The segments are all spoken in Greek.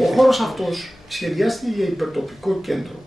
Ο χώρος αυτός σχεδιάστηκε για υπερτοπικό κέντρο.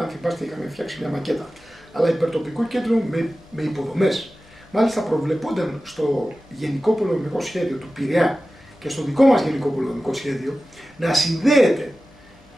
Αν θυμάστε, είχαμε φτιάξει μια μακέτα. Αλλά υπερτοπικό κέντρο με, με υποδομές. Μάλιστα, προβλεπόταν στο Γενικό Πολεμικό Σχέδιο του Πειραιά και στο δικό μας Γενικό Πολεμικό Σχέδιο να συνδέεται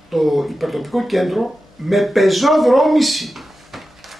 το υπερτοπικό κέντρο με πεζόδρόμηση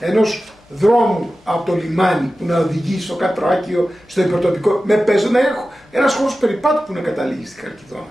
ενός δρόμου από το λιμάνι που να οδηγεί στο Κατράκιο, στο υπερτοπικό, με πεζό να έχω ένας χώρος περιπάτου που να καταλήγει στη Χαρκιδόνα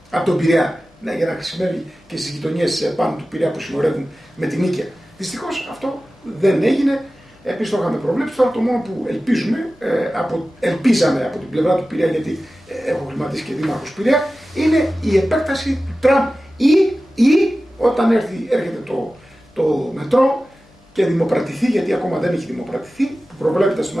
από τον Πειραιά ναι, για να χρησιμεύει και στις γειτονιές πάνω του Πειραιά που συνορεύουν με την Νίκαια. Δυστυχώς αυτό δεν έγινε. Επίσης το είχαμε προβλέψει. Τώρα το μόνο που ελπίζουμε, ε, από, ελπίζαμε από την πλευρά του Πειραιά, γιατί ε, έχω χρηματίσει και δήμαρχος Πειραιά, είναι η επέκταση του τραμ ή, ή όταν έρθει, έρχεται το, το μετρό και δημοπρατηθεί, γιατί ακόμα δεν έχει δημοπρατηθεί, που προβλέπεται στον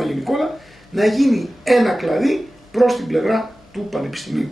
Άγιο Νικόλα, να γίνει ένα κλαδί προς την πλευρά του Πανεπιστημίου.